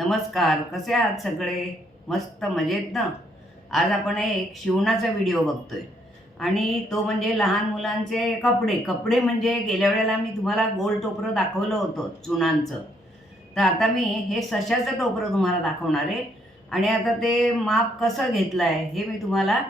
नमस्कार कसे आहात सगळे? मस्त मजेत ना? आज आपण एक शिवणाचा व्हिडिओ बघतोय. आणि तो म्हणजे लहान मुलांचे कपडे. कपडे म्हणजे गेल्या वेळेला मी तुम्हाला गोल टोपरं दाखवलं होतं चुनांचं. तर आता मी हे सशाचं टोपरं तुम्हाला दाखवणार आहे. आणि आता ते माप कसं घेतलं आहे हे मी तुम्हाला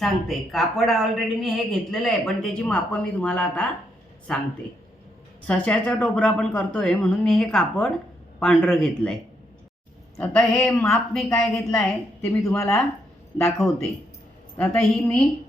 सांगते. कापड ऑलरेडी मी हे घेतलेलं आहे पण त्याची मापं मी तुम्हाला आता सांगते. सशाचं टोपरं आपण करतोय म्हणून मी हे कापड पांढरं घेतलं आहे आता हे माप मी काय घेतलं आहे ते मी तुम्हाला दाखवते. आता ही मी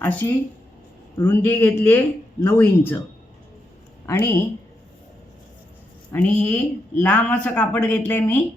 अशी रुंदी घेतली आहे नऊ इंच. आणि आणि ही लांब असं कापड घेतलं आहे मी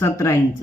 सतरा इंच.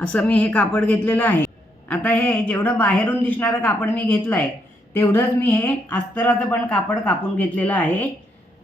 असं मी हे कापड घेतलेलं आहे. आता हे जेवढं बाहेरून दिसणारं कापड मी घेतलं आहे तेवढंच मी हे अस्तराचं पण कापड कापून घेतलेलं आहे.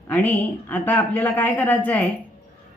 आणि आता आपल्याला काय करायचं आहे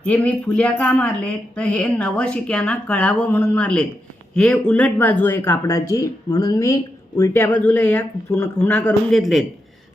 हे मी फुल्या का मारलेत? तर हे नवशिक्यांना कळावं म्हणून मारलेत. हे उलट बाजू आहे कापडाची म्हणून मी उलट्या बाजूला या खुण खुणा करून घेतलेत.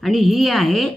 आणि ही आहे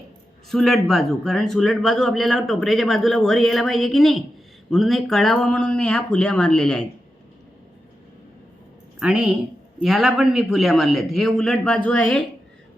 सुलट बाजू कारण सुलट बाजू आपल्याला टोपऱ्याच्या बाजूला वर यायला पाहिजे की नाही? म्हणून हे कळावं म्हणून मी ह्या फुल्या मारलेल्या आहेत. आणि ह्याला पण मी फुल्या मारल्यात हे उलट बाजू आहे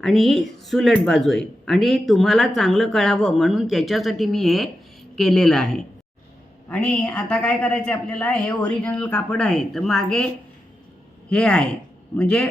आणि ही सुलट बाजू आहे. आणि तुम्हाला चांगलं कळावं म्हणून त्याच्यासाठी मी हे केलेलं आहे. आणि आता काय करायचं आहे आपल्याला? हे ओरिजिनल कापड आहे. तर मागे हे आहे. म्हणजे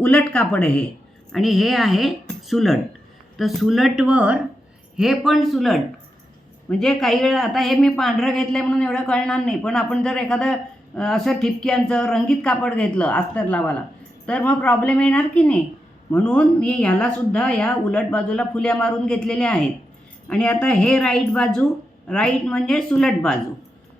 उलट कापड आहे हे. आणि हे आहे सुलट. तर सुलटवर हे पण सुलट. म्हणजे काही वेळा आता हे मी पांढरं घेतलं आहे म्हणून एवढं कळणार नाही. पण आपण जर एखादं असं ठिपक्यांचं रंगीत कापड घेतलं अस्तर लावायला तर मग प्रॉब्लेम येणार की नाही? म्हणून मी ह्यालासुद्धा या उलट बाजूला फुल्या मारून घेतलेल्या आहेत. आणि आता हे राईट बाजू राईट म्हणजे सुलट बाजू.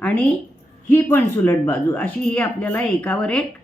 आणि ही पण सुलट बाजू. अशी ही आपल्याला एकावर एक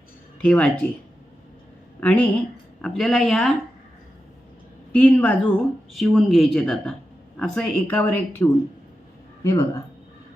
ठेवायची. आणि आपल्याला या तीन बाजू शिवून घ्यायचेत आता. असं एकावर एक ठेवून. हे बघा.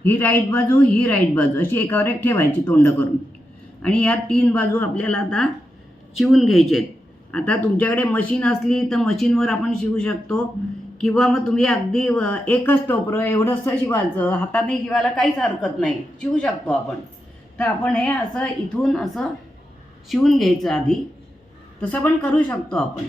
ही राईट बाजू ही राईट बाजू. अशी एकावर एक ठेवायची तोंड करून. आणि या तीन बाजू आपल्याला आता शिवून घ्यायचे आहेत. आता तुमच्याकडे मशीन असली तर मशीनवर आपण शिवू शकतो. किंवा मग तुम्ही अगदी एकच टोपरं एवढंसं शिवायचं हाताने शिवायला काहीच हरकत नाही. शिवू शकतो आपण. तर आपण हे असं इथून असं शिवून घ्यायचं आधी. तसं पण करू शकतो आपण.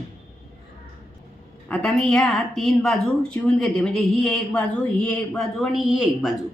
आता मी ह्या तीन बाजू शिवून घेते. म्हणजे ही एक बाजू ही एक बाजू आणि ही एक बाजू.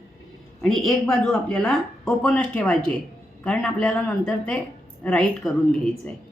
आणि एक बाजू आपल्याला ओपनच ठेवायचे. कारण आपल्याला नंतर ते राईट करून घ्यायचं आहे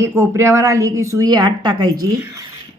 ही कोपऱ्यावर आली की सुई आत टाकायची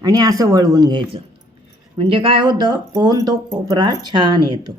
आणि असं वळवून घ्यायचं. म्हणजे काय होतं? कोण तो कोपरा छान येतो.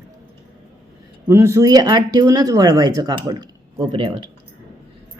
म्हणून सुई आत ठेवूनच वळवायचं कापड कोपऱ्यावर.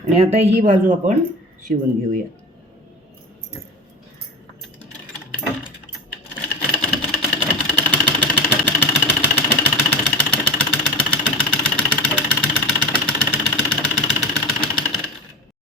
आणि आता ही बाजू आपण शिवून घेऊया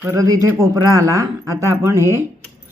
परत इथे कोपरा आला. आता आपण हे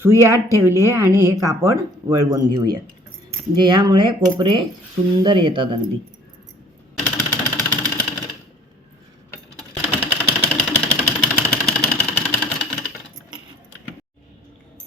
सुई आत ठेवली आहे आणि हे कापड वळवून घेऊयात म्हणजे ह्यामुळे कोपरे सुंदर येतात अगदी.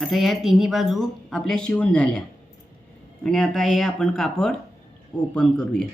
आता या तिन्ही बाजू आपल्या शिवून झाल्या. आणि आता हे आपण कापड ओपन करूया.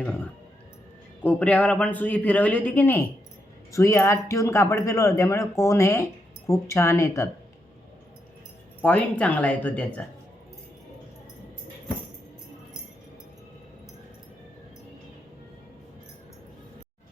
हे बघा. कोपऱ्यावर आपण सुई फिरवली होती की नाही? सुई आत ठेवून कापड फिरवलं त्यामुळे कोण हे खूप छान येतात. पॉईंट चांगला येतो त्याचा.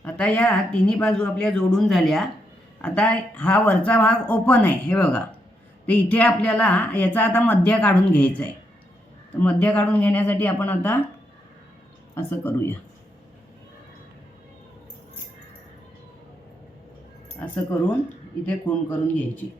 आता या तिन्ही बाजू आपल्या जोडून झाल्या. आता हा वरचा भाग ओपन आहे हे बघा. तर इथे आपल्याला याचा आता मध्य काढून घ्यायचा आहे. तर मध्य काढून घेण्यासाठी आपण आता असं करूया. असं करून इथे कोण करून घ्यायची.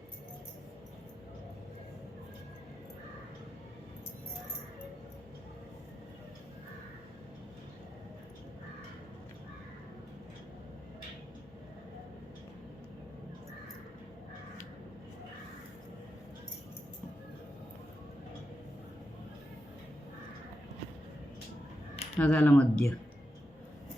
हा झाला मध्य.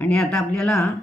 आणि आता आपल्याला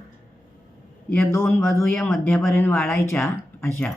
या दोन बाजू या मध्यापर्यंत वाळायच्या अशा.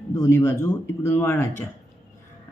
दोन्ही बाजू इकडून वाळायच्या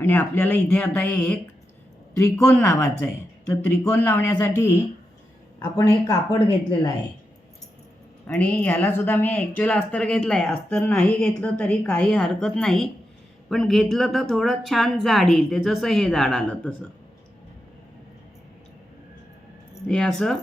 आणि आपल्याला इथे आता एक त्रिकोण लावायचं आहे. तर त्रिकोण लावण्यासाठी आपण हे कापड घेतलेलं आहे. आणि यालासुद्धा मी ॲक्च्युअल अस्तर घेतलं आहे अस्तर नाही घेतलं तरी काही हरकत नाही. पण घेतलं तर थोडं छान जाड येईल. ते जसं हे जाड आलं तसं. हे असं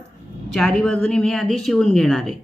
चारी बाजूनी मी आधी शिवून घेणार आहे.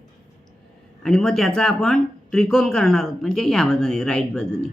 आणि मग त्याचा आपण त्रिकोण करणार आहोत. म्हणजे या बाजूने राईट बाजूने.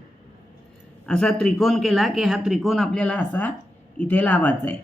असा त्रिकोण केला की हा त्रिकोण आपल्याला असा इथे लावायचा आहे.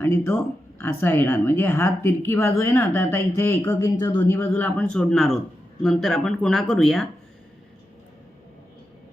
आणि तो असा येणार. म्हणजे हा तिरकी बाजू आहे ना तर आता इथे एकक इंच दोन्ही बाजूला आपण सोडणार आहोत. नंतर आपण कुणा करूया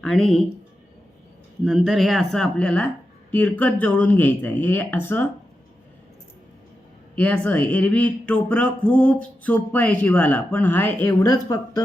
आणि नंतर हे असं आपल्याला तिरकत जोडून घ्यायचं आहे. हे असं हे असं एरवी टोपरं खूप सोपं आहे शिवायला पण हा एवढंच फक्त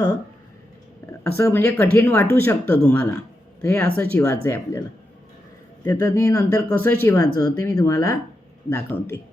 असं म्हणजे कठीण वाटू शकतं तुम्हाला. तर हे असं शिवायचं आहे आपल्याला. त्यात मी नंतर कसं शिवायचं ते मी तुम्हाला दाखवते.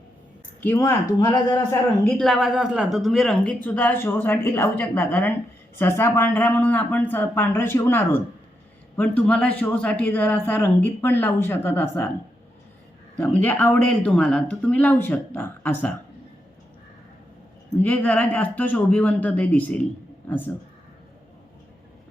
किंवा तुम्हाला जर असा रंगीत लावायचा असला तर तुम्ही रंगीतसुद्धा शोसाठी लावू शकता. कारण ससा पांढरा म्हणून आपण स पांढरं शिवणार आहोत. पण तुम्हाला शोसाठी जर असा रंगीत पण लावू शकत असाल तर म्हणजे आवडेल तुम्हाला तर तुम्ही लावू शकता असा. म्हणजे जरा जास्त शोभिवंत ते दिसेल असं.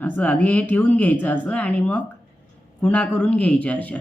असं आधी हे ठेवून घ्यायचं असं आणि मग खुणा करून घ्यायच्या अशा.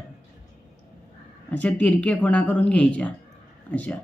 अशा तिरके खुणा करून घ्यायच्या अशा.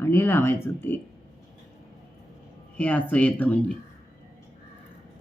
आणि लावायचं ते. हे असं येतं म्हणजे.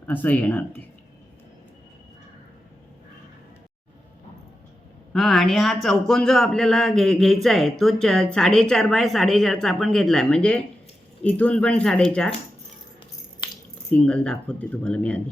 असं येणार ते. हां आणि हा चौकोन जो आपल्याला घे घ्यायचा आहे तो च साडेचार बाय साडेचारचा आपण घेतला आहे म्हणजे इथून पण साडेचार. सिंगल दाखवते तुम्हाला मी आधी.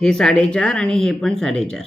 हे साडेचार आणि हे पण साडेचार.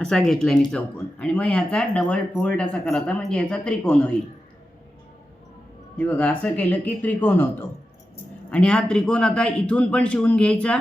असा घेतला आहे मी चौकोन. आणि मग ह्याचा डबल फोल्ड असा करायचा म्हणजे ह्याचा त्रिकोण होईल. हे बघा असं केलं की त्रिकोण होतो. आणि हा त्रिकोण आता इथून पण शिवून घ्यायचा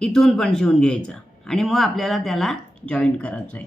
इथून पण शिवून घ्यायचा. आणि मग आपल्याला त्याला जॉईन करायचं आहे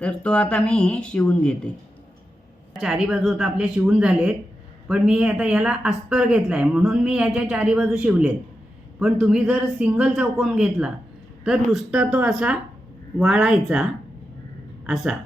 तर तो आता मी शिवून घेते. चारी बाजू आता आपले शिवून झालेत पण मी आता ह्याला अस्तर घेतला आहे म्हणून मी ह्याच्या चारी बाजू शिवलेत. पण तुम्ही जर सिंगल चौकोन घेतला तर नुसता तो असा वाळायचा असा.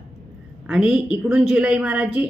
आणि इकडून शिलाई मारायची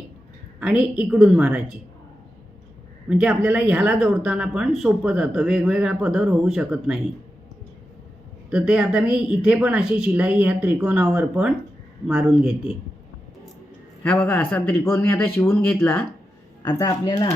आणि इकडून मारायची. म्हणजे आपल्याला ह्याला जोडताना पण सोपं जातं वेगवेगळा पदर होऊ शकत नाही. तर ते आता मी इथे पण अशी शिलाई ह्या त्रिकोणावर पण मारून घेते. हा बघा असा त्रिकोण मी आता शिवून घेतला. आता आपल्याला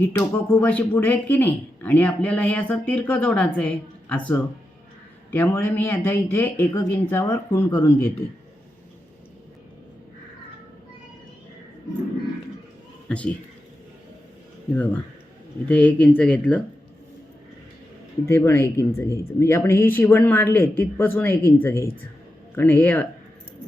ही टोकं खूप अशी पुढे आहेत की नाही? आणि आपल्याला हे असं तिरकं जोडायचं आहे असं. त्यामुळे मी आता इथे एकक इंचावर खूण करून घेते. अशी. हे बघा इथे एक इंच घेतलं. इथे पण एक इंच घ्यायचं. म्हणजे आपण ही शिवण मारली आहे तिथपासून एक इंच घ्यायचं. कारण हे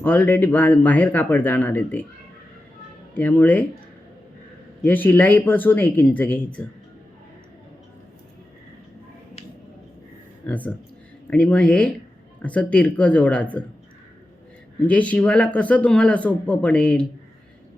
ऑलरेडी बा बाहेर कापड जाणार आहे ते. त्यामुळे या शिलाईपासून एक इंच घ्यायचं. असं. आणि मग हे असं तिरकं जोडाचं. म्हणजे शिवाला कसं तुम्हाला सोपं पडेल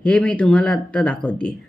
हे मी तुम्हाला आत्ता दाखवते.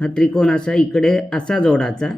हा त्रिकोण असा इकडे असा जोडाचा.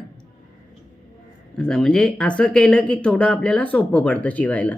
असं म्हणजे असं केलं की थोडं आपल्याला सोपं पडतं शिवायला.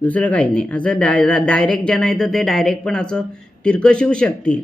दुसरं काही नाही. असं डाय डायरेक्ट ज्या नाही तर ते डायरेक्ट पण असं तिरकं शिवू शकतील.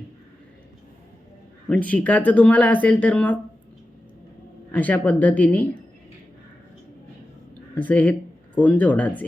पण शिकायचं तुम्हाला असेल तर मग अशा पद्धतीने असं हे कोण जोडायचे?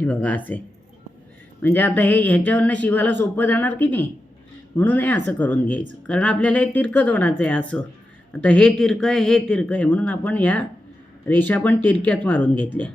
हे बघा असे. म्हणजे आता हे ह्याच्यावरनं शिवायला सोपं जाणार की नाही? म्हणून हे असं करून घ्यायचं. कारण आपल्याला हे तिरकं जोडायचं आहे असं. आता हे तिरकं आहे हे तिरकं आहे. म्हणून आपण या रेषा पण तिरक्यात मारून घेतल्या.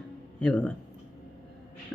हे बघा.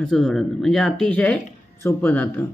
असं जोडायचं. म्हणजे अतिशय सोपं जातं.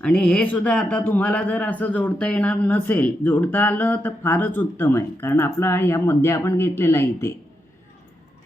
आणि हे सुद्धा आता तुम्हाला जर असं जोडता येणार नसेल जोडता आलं तर फारच उत्तम आहे. कारण आपला ह्यामध्ये आपण घेतलेला आहे इथे.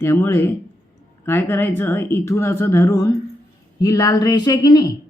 त्यामुळे काय करायचं? इथून असं धरून ही लाल रेष आहे की नाही?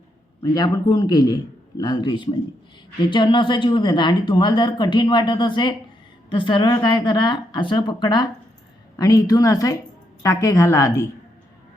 म्हणजे आपण खूण केली आहे लाल रेषमध्ये. त्याच्यावरनं असं चिवून देतं आणि तुम्हाला जर कठीण वाटत असेल तर सरळ काय करा असं पकडा आणि इथून असे टाके घाला आधी.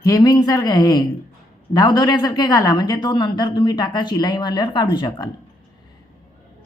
हेमिंगसारखं हे धावदोऱ्यासारखे घाला म्हणजे तो नंतर तुम्ही टाका शिलाई मारल्यावर काढू शकाल.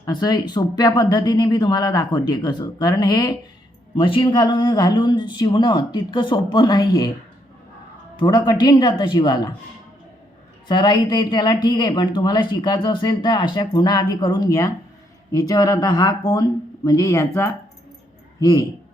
असं सोप्या पद्धतीने मी तुम्हाला दाखवते कसं. कारण हे मशीन घालून घालून शिवणं तितकं सोपं नाही आहे थोडं कठीण जातं शिवायला. सराई ते त्याला ठीक आहे पण तुम्हाला शिकायचं असेल तर अशा खुणा आधी करून घ्या. याच्यावर आता हा कोण म्हणजे याचा हे.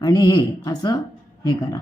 आणि हे असं हे करा.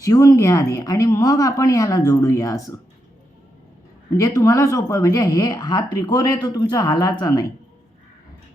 शिवून घ्या आधी आणि मग आपण ह्याला जोडूया असं. म्हणजे तुम्हाला सोपं म्हणजे हे हा त्रिकोर आहे तो तुमचा हालाचा नाही.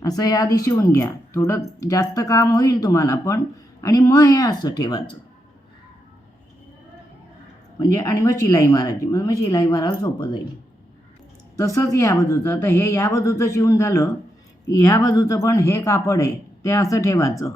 असं हे आधी शिवून घ्या. थोडं जास्त काम होईल तुम्हाला पण. आणि मग हे असं ठेवायचं. म्हणजे आणि मग शिलाई मारायची. मग मग शिलाई मारायला सोपं जाईल. तसंच या बाजूचं. तर हे या बाजूचं शिवून झालं. की ह्या बाजूचं पण हे कापड आहे. ते असं ठेवायचं.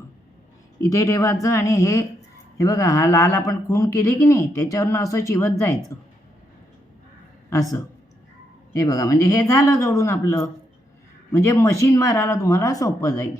इथे ठेवायचं आणि हे हे बघा हा लाल आपण खूण केली की नाही त्याच्यावरनं असं शिवत जायचं. असं. हे बघा म्हणजे हे झालं जोडून आपलं. म्हणजे मशीन मारायला तुम्हाला सोपं जाईल.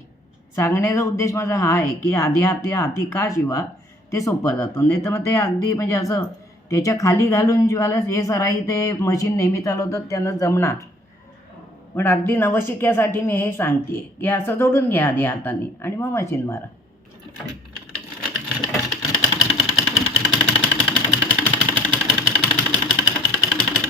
सांगण्याचा उद्देश माझा हा आहे की आधी हाती हाती का शिवा ते सोपं जातं. नाही तर मग ते अगदी म्हणजे असं त्याच्याखाली घालून शिवायला हे सराई ते मशीन नेहमी चालवतात त्यांना जमणार. पण अगदी नवशिक्यासाठी मी हे सांगते की असं जोडून घ्या आधी हाताने आणि मग मशीन मारा.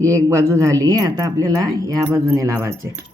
ही एक बाजू झाली. आता आपल्याला या बाजूने लावायचे.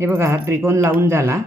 हे बघा हा त्रिकोण लावून झाला.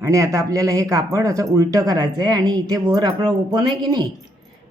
आणि आता आपल्याला हे कापड असं उलटं करायचं आहे आणि इथे वर आपलं ओपन आहे की नाही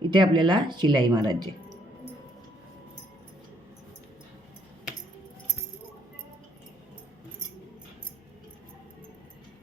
इथे आपल्याला शिलाई मारायची आहे.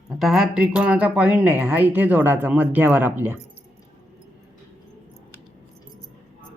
आता हा त्रिकोणाचा पॉईंट आहे हा इथे जोडायचा मध्यावर आपल्या.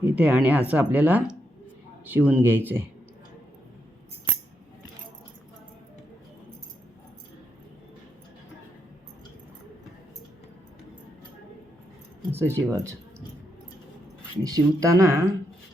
इथे आणि असं आपल्याला शिवून घ्यायचं आहे असं शिवायचं आणि शिवताना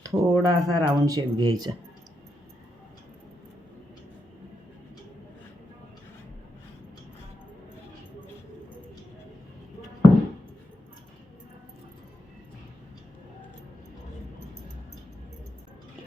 थोडासा राऊंड शेप घ्यायचा.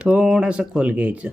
थोडासा खोल घ्यायचं.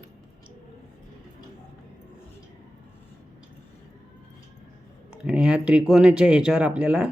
आणि ह्या त्रिकोणाच्या ह्याच्यावर आपल्याला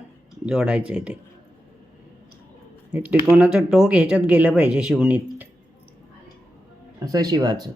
जोडायचं आहे ते. हे त्रिकोणाचं टोक ह्याच्यात गेलं पाहिजे शिवणीत. असं शिवाचं.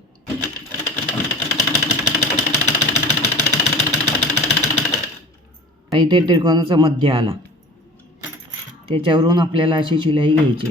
इथे त्रिकोणाचा मध्य आला. त्याच्यावरून आपल्याला अशी शिलाई घ्यायची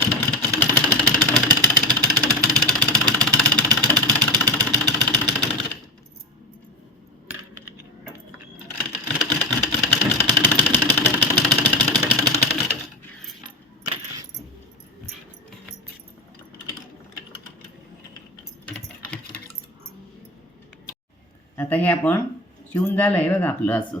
आता हे आपण शिवून झालं आहे बघा आपलं असं.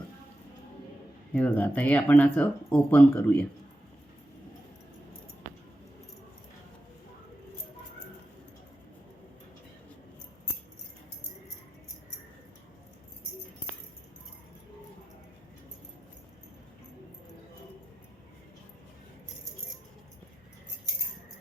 हे बघा आता हे आपण असं ओपन करूया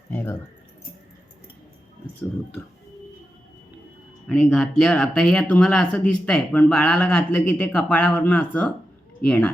हे बघा असं होतं आणि घातल्यावर आता हे तुम्हाला असं दिसतं आहे पण बाळाला घातलं की ते कपाळावरनं असं येणार.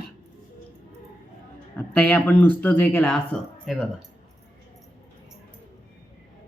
आत्ता हे आपण नुसतं जे केलं असं. हे बघा.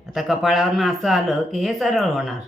आता कपाळावरनं असं आलं की हे सरळ होणार.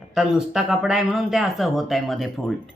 आता नुसता कपडा आहे म्हणून ते असं होत आहे मध्ये फोल्ड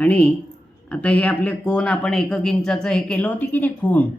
आणि आता हे आपले कोण आपण एकक इंचाचं हे केलं होती की नाही खूण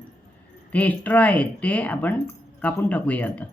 ते एक्स्ट्रा आहेत ते आपण कापून टाकूया आता.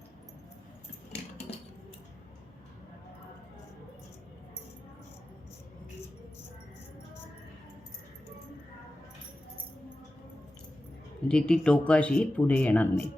म्हणजे ती टोकाशी पुढे येणार नाहीत.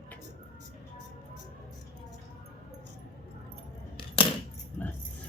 बस.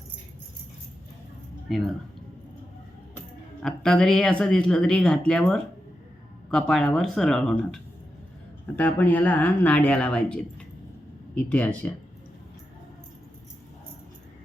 हे बघा. आत्ता जरी हे असं दिसलं तरी घातल्यावर कपाळावर सरळ होणार. आता आपण याला नाड्या लावायचेत. इथे अशा.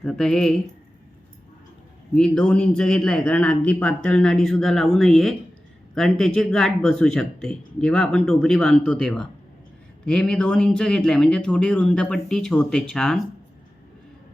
तर आता हे मी दोन इंच घेतला आहे कारण अगदी पातळ नाडीसुद्धा लावू नये. कारण त्याची गाठ बसू शकते. जेव्हा आपण टोपरी बांधतो तेव्हा. हे मी दोन इंच घेतलं आहे म्हणजे थोडी रुंदपट्टीच होते छान.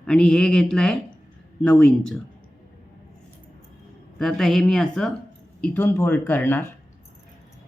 आणि हे घेतलं आहे नऊ इंच. तर आता हे मी असं इथून फोल्ड करणार.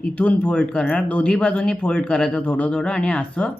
इथून फोल्ड करणार. दोन्ही बाजूनी फोल्ड करायचं थोडं थोडं आणि असं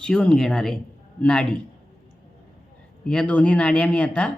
शिवून घेणार आहे नाडी. ह्या दोन्ही नाड्या मी आता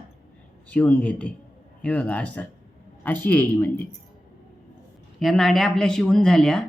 शिवून घेते. हे बघा असं. अशी येईल म्हणजे. ह्या नाड्या आपल्या शिवून झाल्या.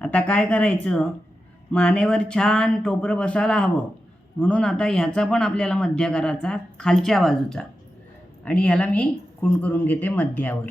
आता काय करायचं? मानेवर छान टोपरं बसायला हवं. म्हणून आता ह्याचा पण आपल्याला मध्य करायचा खालच्या बाजूचा. आणि ह्याला मी खूण करून घेते मध्यावर.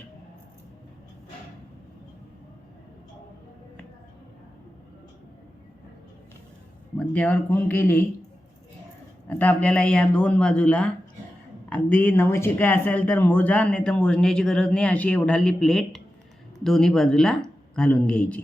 मध्यावर खूण केली. आता आपल्याला या दोन बाजूला अगदी नवशिका असेल तर मोजा नाही तर मोजण्याची गरज नाही अशी एवढाली प्लेट. दोन्ही बाजूला घालून घ्यायची.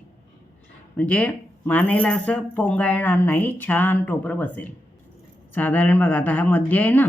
म्हणजे मानेला असं पोंगा येणार नाही छान टोपरं बसेल. साधारण बघा आता हा मध्य आहे ना?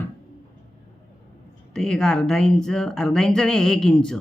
तर एक अर्धा इंच अर्धा इंच नाही एक इंच.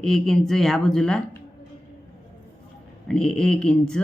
एक इंच ह्या बाजूला आणि एक इंच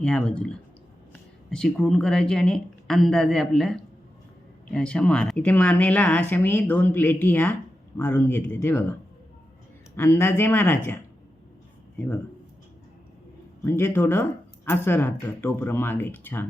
ह्या बाजूला. अशी खूण करायची आणि अंदाजे आपल्या अशा मारा. इथे मानेला अशा मी दोन प्लेटी ह्या मारून घेतले ते बघा. अंदाजे मारायच्या हे बघा. म्हणजे थोडं असं राहतं टोपरं मागे. छान.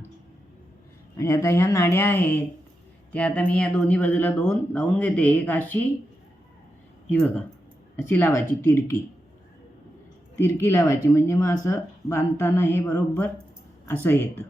आणि आता ह्या नाड्या आहेत. त्या आता मी या दोन्ही बाजूला दोन लावून घेते. एक अशी ही बघा अशी लावायची तिरकी. तिरकी लावायची. म्हणजे मग असं बांधताना हे बरोबर असं येतं.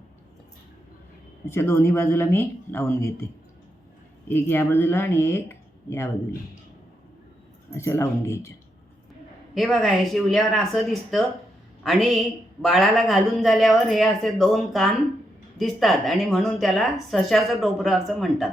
अशा दोन्ही बाजूला मी लावून घेते. एक या बाजूला आणि एक या बाजूला. अशा लावून घ्यायच्या. हे बघा हे शिवल्यावर असं दिसतं. आणि बाळाला घालून झाल्यावर हे असे दोन कान दिसतात आणि म्हणून त्याला सशाचं टोपरं असं म्हणतात.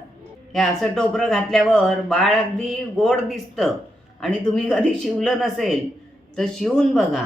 हे असं टोपरं घातल्यावर बाळ अगदी गोड दिसतं. आणि तुम्ही कधी शिवलं नसेल तर शिवून बघा.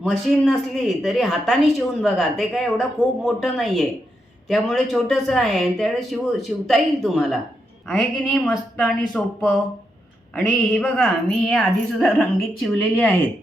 मशीन नसली तरी हाताने शिवून बघा. ते काय एवढं खूप मोठं नाही आहे त्यामुळे छोटंसं आहे आणि त्यावेळेस शिव शिवता येईल तुम्हाला. आहे की नाही? मस्त आणि सोपं. आणि हे बघा मी हे आधीसुद्धा रंगीत शिवलेली आहेत.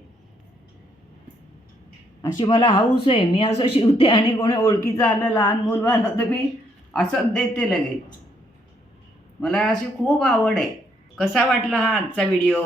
अशी मला हाऊस आहे. मी असं शिवते आणि कोणी ओळखीचं आलं लहान मूल आलं तर मी असंच देते लगेच. मला अशी खूप आवड आहे. कसा वाटला हा आजचा व्हिडिओ?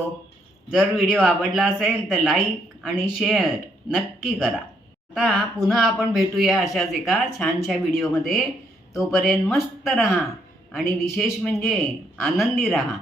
जर व्हिडिओ आवडला असेल तर लाईक आणि शेअर नक्की करा. आता पुन्हा आपण भेटूया अशाच एका छानशा व्हिडिओमध्ये. तोपर्यंत मस्त राहा आणि विशेष म्हणजे आनंदी राहा.